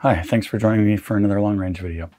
Hi, thanks for joining me for another long range video.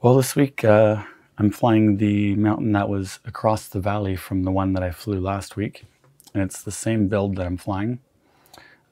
Well, this week uh, I'm flying the mountain that was across the valley from the one that I flew last week. And it's the same build that I'm flying.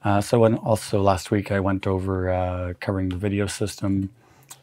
Uh, so when also last week I went over uh, covering the video system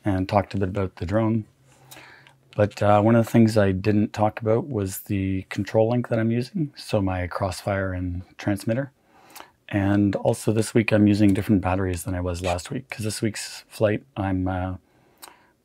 and talked a bit about the drone. But uh, one of the things I didn't talk about was the control link that I'm using. So my crossfire and transmitter. And also this week I'm using different batteries than I was last week because this week's flight I'm uh,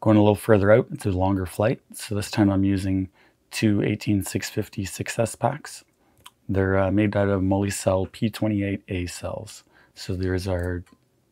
going a little further out. It's a longer flight. So this time I'm using two 18650 6S packs. They're uh, made out of Molicel P28A cells. So there's our,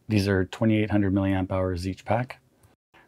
these are 2800 milliamp hours each pack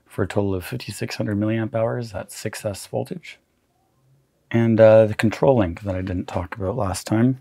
for a total of 5600 milliamp hours at 6S voltage. And uh, the control link that I didn't talk about last time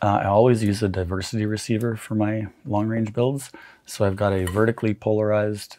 uh, I always use a diversity receiver for my long range builds. So I've got a vertically polarized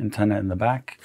antenna in the back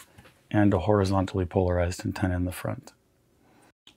and a horizontally polarized antenna in the front.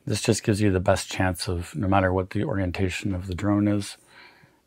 This just gives you the best chance of, no matter what the orientation of the drone is,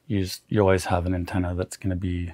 you, you always have an antenna that's going to be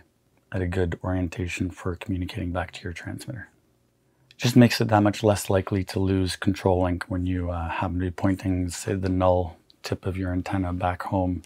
at a good orientation for communicating back to your transmitter. It just makes it that much less likely to lose control link when you uh, happen to be pointing, say, the null tip of your antenna back home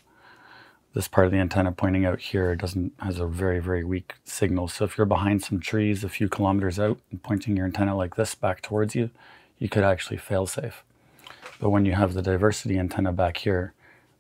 this part of the antenna pointing out here doesn't has a very, very weak signal. So if you're behind some trees a few kilometers out and pointing your antenna like this back towards you, you could actually fail safe. But when you have the diversity antenna back here,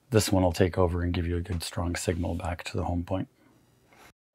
this one will take over and give you a good strong signal back to the home point.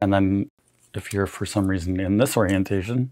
And then if you're for some reason in this orientation,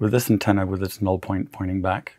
with this antenna with its null point pointing back,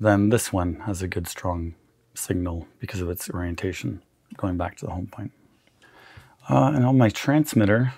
then this one has a good strong signal because of its orientation going back to the home point. Uh, and on my transmitter,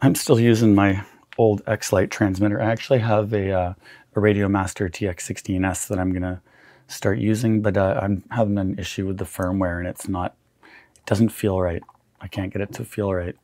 I'm still using my old X-Lite transmitter. I actually have a, uh, a Radiomaster TX16S that I'm going to start using, but uh, I'm having an issue with the firmware and it's not, it doesn't feel right. I can't get it to feel right.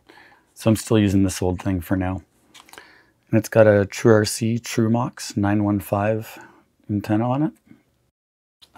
So I'm still using this old thing for now. And it's got a TrueRC TrueMox 915 antenna on it.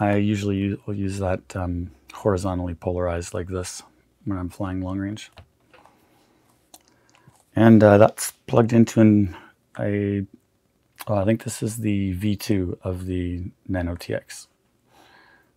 I usually use that um, horizontally polarized like this when I'm flying long range. And uh, that's plugged into an, a, well, I think this is the V2 of the Nano TX.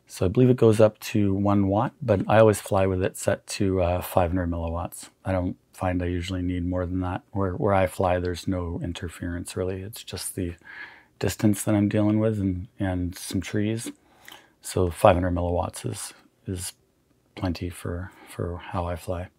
So I believe it goes up to one watt, but I always fly with it set to uh, 500 milliwatts. I don't find I usually need more than that. Where, where I fly, there's no interference really. It's just the distance that I'm dealing with and, and some trees. So 500 milliwatts is, is plenty for, for how I fly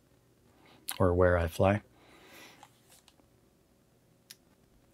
or where I fly.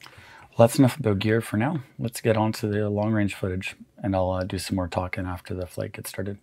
Well, that's enough about gear for now. Let's get on to the long range footage and I'll uh, do some more talking after the flight gets started.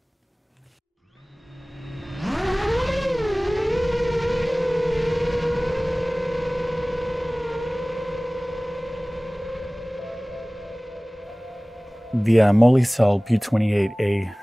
The uh, Molicel P28A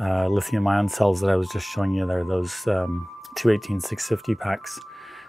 uh, lithium ion cells that I was just showing you there, those um, 218650 packs.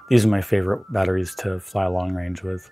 These are my favorite batteries to fly long range with.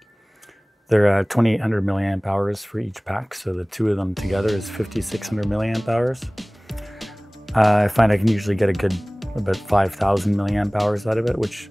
They're uh, 2800 milliamp hours for each pack, so the two of them together is 5600 milliamp hours. Uh, I find I can usually get a good about 5000 milliamp hours out of it, which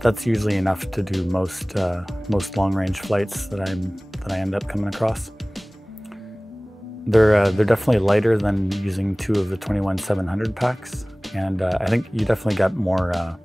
that's usually enough to do most uh, most long range flights that I'm that I end up coming across. They're, uh, they're definitely lighter than using two of the 21700 packs. And uh, I think you definitely got more, uh,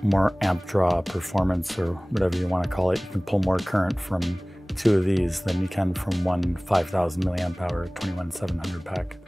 more amp draw performance or whatever you want to call it. You can pull more current from two of these than you can from one 5000 milliamp hour 21700 pack.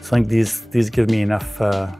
So I think these, these give me enough, uh,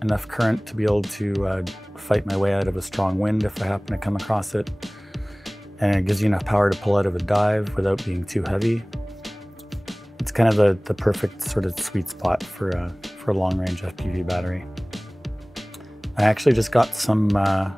enough current to be able to uh, fight my way out of a strong wind if I happen to come across it and it gives you enough power to pull out of a dive without being too heavy. It's kind of the, the perfect sort of sweet spot for a, for a long range FPV battery. I actually just got some uh,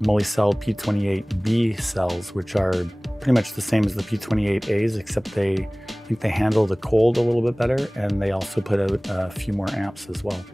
Molicel P28B cells, which are pretty much the same as the P28As, except they I think they handle the cold a little bit better, and they also put out a few more amps as well.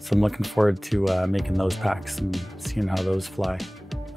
So I'm looking forward to uh, making those packs and seeing how those fly.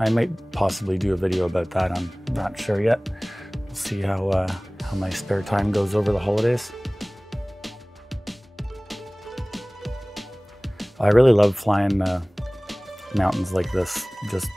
I might possibly do a video about that. I'm not sure yet. We'll see how, uh, how my spare time goes over the holidays. I really love flying uh, mountains like this, just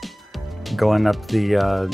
going up the uh,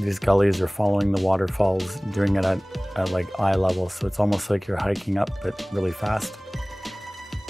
these gullies or following the waterfalls, doing it at, at like eye level. So it's almost like you're hiking up, but really fast.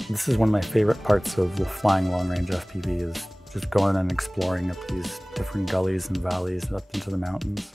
This is one of my favorite parts of the flying long range FPV is just going and exploring up these different gullies and valleys up into the mountains.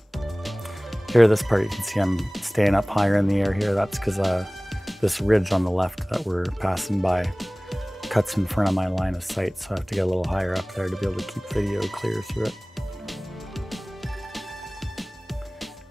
Here, this part, you can see I'm staying up higher in the air here. That's because uh, this ridge on the left that we're passing by cuts in front of my line of sight, so I have to get a little higher up there to be able to keep video clear through it.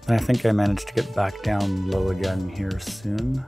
And I think I managed to get back down low again here soon.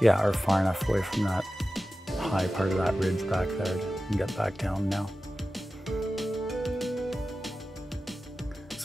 Yeah, or far enough away from that high part of that ridge back there and get back down now.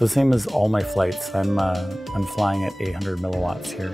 So same as all my flights, I'm, uh, I'm flying at 800 milliwatts here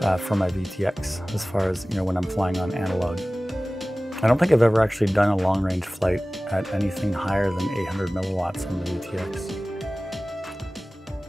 uh, for my VTX as far as, you know, when I'm flying on analog. I don't think I've ever actually done a long range flight at anything higher than 800 milliwatts on the VTX.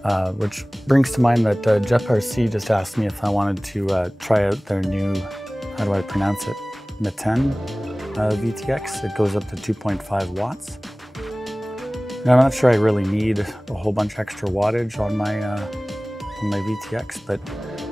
Uh, which brings to mind that uh, JetRC just asked me if I wanted to uh, try out their new, how do I pronounce it, Meten uh, VTX. It goes up to 2.5 watts. I'm not sure I really need a whole bunch extra wattage on my, uh, on my VTX, but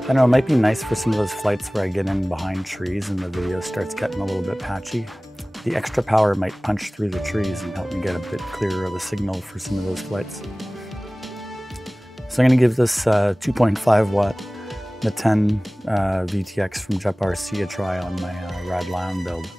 I don't know, it might be nice for some of those flights where I get in behind trees and the video starts getting a little bit patchy. The extra power might punch through the trees and help me get a bit clearer of a signal for some of those flights. So I'm going to give this uh, 2.5 watt Meten uh, VTX from JetRC a try on my uh, Rad Li-ion build.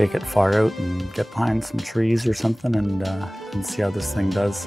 Take it far out and get behind some trees or something and, uh, and see how this thing does.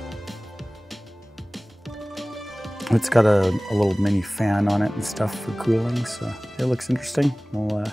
It's got a, a, little mini fan on it and stuff for cooling, so it looks interesting. We'll uh,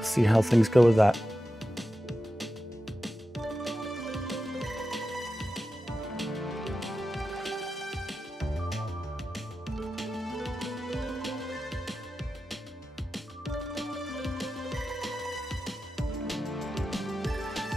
see how things go with that.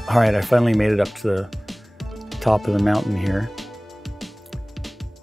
All right, I finally made it up to the top of the mountain here.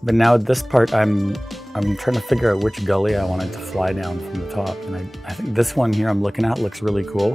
But now at this part, I'm I'm trying to figure out which gully I wanted to fly down from the top. And I, I think this one here I'm looking at looks really cool.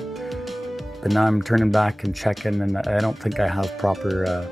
But now I'm turning back and checking and I don't think I have proper uh,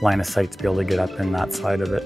line of sight to be able to get up in that side of it.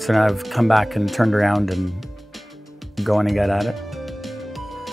So now I've come back and turned around and going to get at it.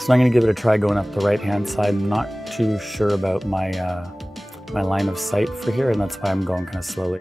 So I'm gonna give it a try going up the right-hand side. I'm not too sure about my, uh, my line of sight for here and that's why I'm going kind of slowly.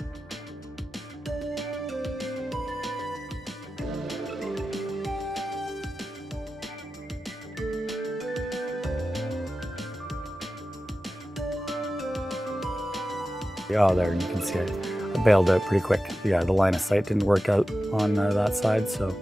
Oh, there, you can see I, bailed out pretty quick. Yeah, the line of sight didn't work out on uh, that side, so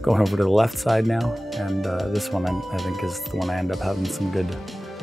going over to the left side now, and uh, this one I, I, think is the one I end up having some good,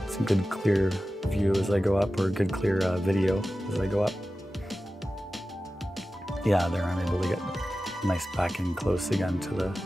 some good clear view as I go up, or good clear uh, video as I go up. Yeah, there I'm able to get nice back in close again to the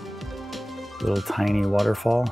little tiny waterfall.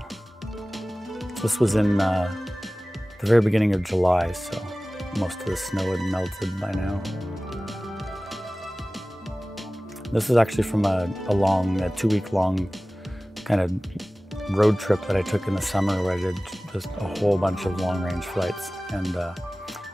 This was in uh, the very beginning of July, so most of the snow had melted by now. This is actually from a, a long, a two week long kind of road trip that I took in the summer where I did just a whole bunch of long range flights. And uh,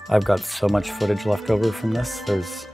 I've got so much footage left over from this. There's,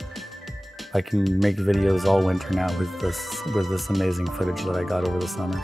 I can make videos all winter now with this, with this amazing footage that I got over the summer.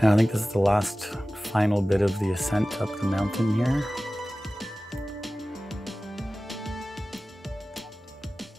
And I think this is the last final bit of the ascent up the mountain here.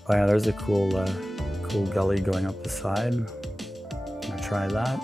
Oh yeah, there's a cool, uh, cool gully going up the side. Try that.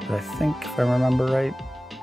But I think if I remember right,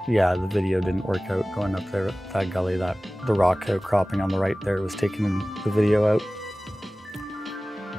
yeah, the video didn't work out going up there, that gully, that the rock outcropping on the right there was taking the video out.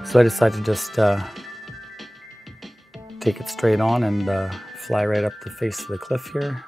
So I decided to just uh, take it straight on and uh, fly right up the face of the cliff here.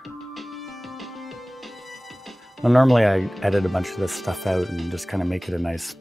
Well, normally I edit a bunch of this stuff out and just kind of make it a nice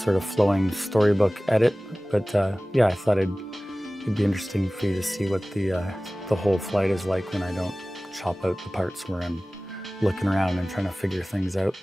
sort of flowing storybook edit. But uh, yeah, I thought it'd, it'd, be interesting for you to see what the, uh, the whole flight is like when I don't chop out the parts where I'm looking around and trying to figure things out.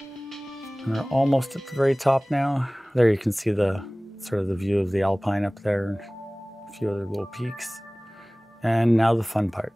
And we're almost at the very top now. There you can see the sort of the view of the Alpine up there a few other little peaks. And now the fun part.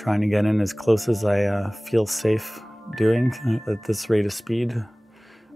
Trying to get in as close as I uh, feel safe doing at this rate of speed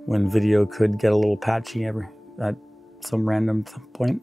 when video could get a little patchy every at some random point.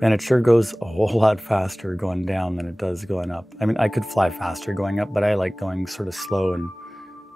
And it sure goes a whole lot faster going down than it does going up. I mean, I could fly faster going up, but I like going sort of slow and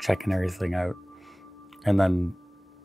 checking everything out. And then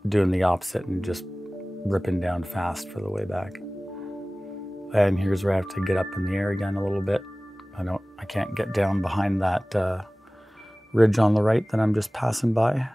doing the opposite and just ripping down fast for the way back. And here's where I have to get up in the air again a little bit. I don't, I can't get down behind that uh, ridge on the right that I'm just passing by.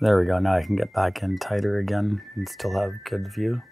There we go. Now I can get back in tighter again and still have good view.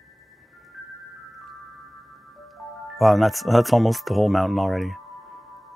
Wow, and that's that's almost the whole mountain already.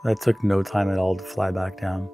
That took no time at all to fly back down.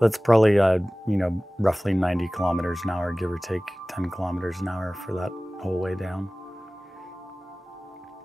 That's probably uh, you know roughly 90 kilometers an hour, give or take 10 kilometers an hour for that whole way down.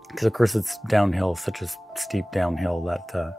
Because of course it's downhill, such a steep downhill that uh,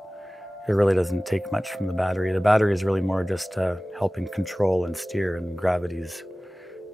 it really doesn't take much from the battery. The battery is really more just uh, helping control and steer, and gravity's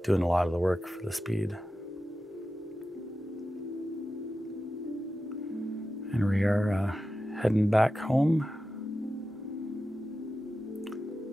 doing a lot of the work for the speed. And we are uh, heading back home.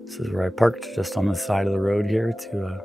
This is where I parked, just on the side of the road here to uh,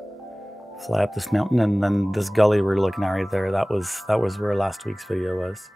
fly up this mountain. And then this gully we're looking at right there, that was, that was where last week's video was.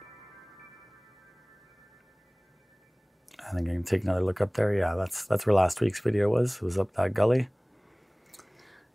I think I can take another look up there. Yeah, that's that's where last week's video was. It was up that gully.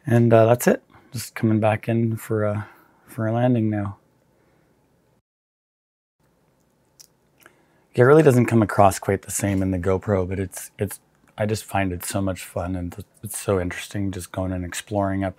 And uh, that's it. Just coming back in for a, uh, for a landing now. It really doesn't come across quite the same in the GoPro, but it's it's I just find it so much fun and it's so interesting just going and exploring up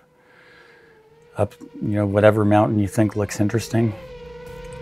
up you know whatever mountain you think looks interesting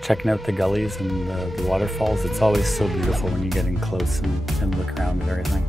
checking out the gullies and the, the waterfalls. It's always so beautiful when you get in close and, and look around at everything.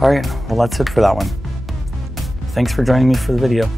All right, well, that's it for that one. Thanks for joining me for the video.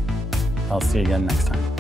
I'll see you again next time.